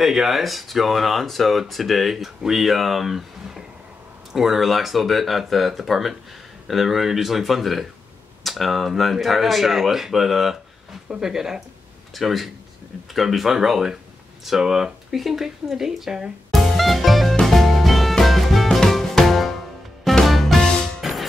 Hey guys, what's going on? So today we um we're gonna relax a little bit at the, at the apartment, and then we're gonna do something fun today. Um, not We don't entirely sure yet. what, but uh, We'll figure it out. it's gonna be it's gonna be fun probably. So uh, We can pick from the date jar.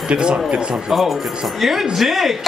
get this on, get this on, Oh, get this on. you're dick!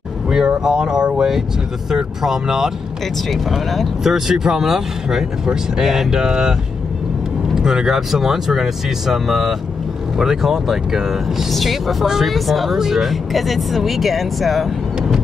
We are on our way to the third promenade, Third Street Promenade. Third Street Promenade, right? Of course. And uh, we're gonna grab some lunch. We're gonna see some. Uh, what do they call it? Like uh, Street performers. Street performers, right? Because it's the weekend, so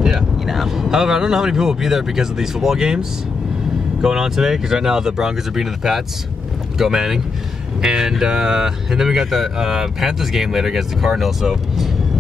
Yeah. you know. However, I don't know how many people will be there because of these football games going on today. Because right now the Broncos are beating the Pats. Go Manning. And uh, and then we got the uh, Panthers game later against the Cardinals. So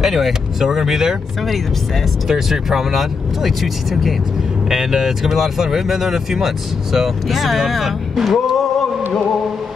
anyway, so we're gonna be there. Somebody's obsessed. Third Street Promenade. It's only two two games, and uh, it's gonna be a lot of fun. We haven't been there in a few months, so this Yeah, will be a I lot of fun.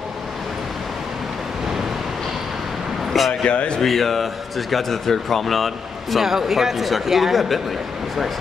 All right, guys, we uh, just got to the third promenade. Some No, we got parking to- structure. yeah. Ooh, look at that Bentley. It's nice.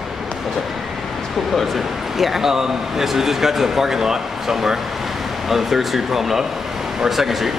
What's up? It's a cool color too. Yeah. Um, yeah, so we just got to the parking lot somewhere on the Third Street Promenade or Second Street.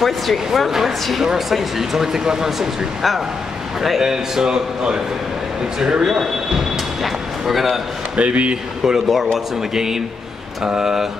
Fourth Street. We're on Fourth Street. Or Second Street. You told me to take left on Second Street. Oh, right. And so, oh, and so here we are. We're gonna maybe go to a bar, watch some of the game. Uh,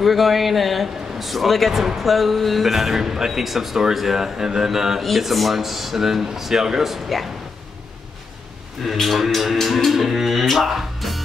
We're going to So- look at some clothes. banana, I think some stores, yeah, and then uh, get some lunch, and then see how it goes. Yeah. Oh.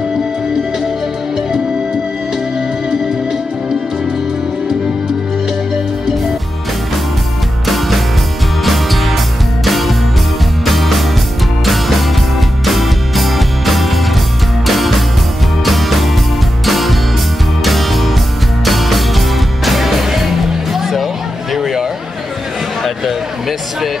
Misfit,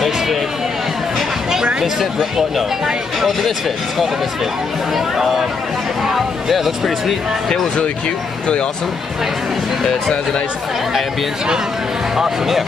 Misfit, Misfit. Well, no, oh, the Misfit. It's called the Misfit. Um, yeah, it looks pretty sweet. Table's really cute, it's really awesome. It has a nice ambience. Awesome, yeah.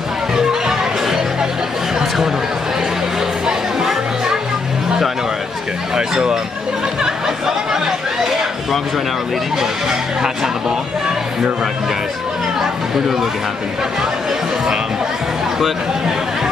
What's going on? No, I know where it's good. All right, so um, Broncos right now are leading, but Pats have the ball. Nerve wracking, guys. Who knows what could happen? Um, but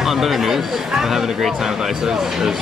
on better news, I'm having a great time with Aisa as, as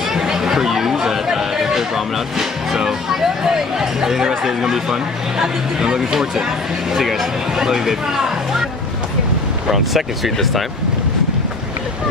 at uh, the third promenade. So I think the rest of the day is gonna be fun. I'm looking forward to it. See you guys. Love you, babe. We're on Second Street this time.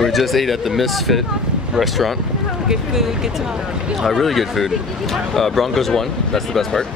We just ate at the Misfit restaurant. Good food, good talk. Uh, really good food. Uh, Broncos won. That's the best part.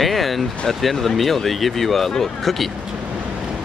And at the end of the meal, they give you a little cookie.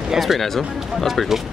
That's pretty nice, though. That's pretty cool.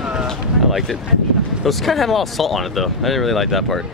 I liked it. It was kind of had a lot of salt on it, though. I didn't really like that part.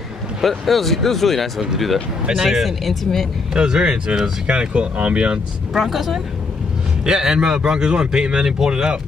But it was it was really nice of them to do that. Nice and intimate. It was very intimate. It was kind of cool ambiance. Broncos win? Yeah, and uh, Broncos won. Peyton Manning pulled it out.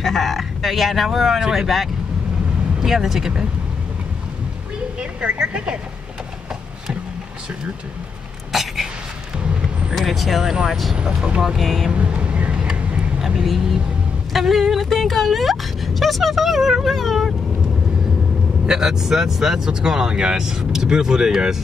Haha. so yeah, now we're on our way back. You have the ticket, babe. Please insert your ticket. Insert your ticket. We're gonna chill and watch a football game. I believe. I believe in a thing called love. Just as I remember. Yeah, that's that's that's what's going on, guys. It's a beautiful day, guys.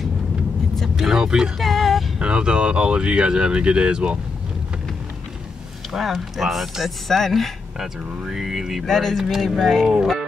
It's a hope beautiful you- day. And I hope that all, all of you guys are having a good day as well. Wow, that's, Wow, that's- that's sun. That's really bright. That is really bright. Whoa.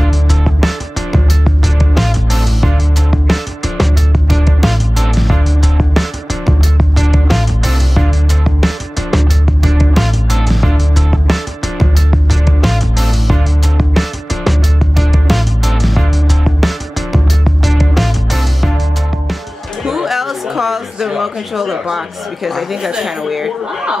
Calls the remote control a box? Because I think that's kind of weird. Wow.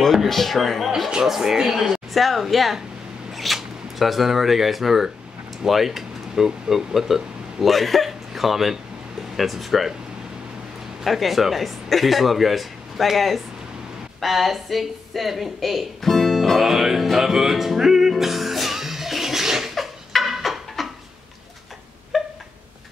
Well, you're strange. That's weird. So yeah, So that's the end of our day, guys. Remember, like, oh, oh, what the? Like, comment, and subscribe. okay, So, nice. peace and love, guys. Bye guys. Five, six, seven, eight. I have a dream.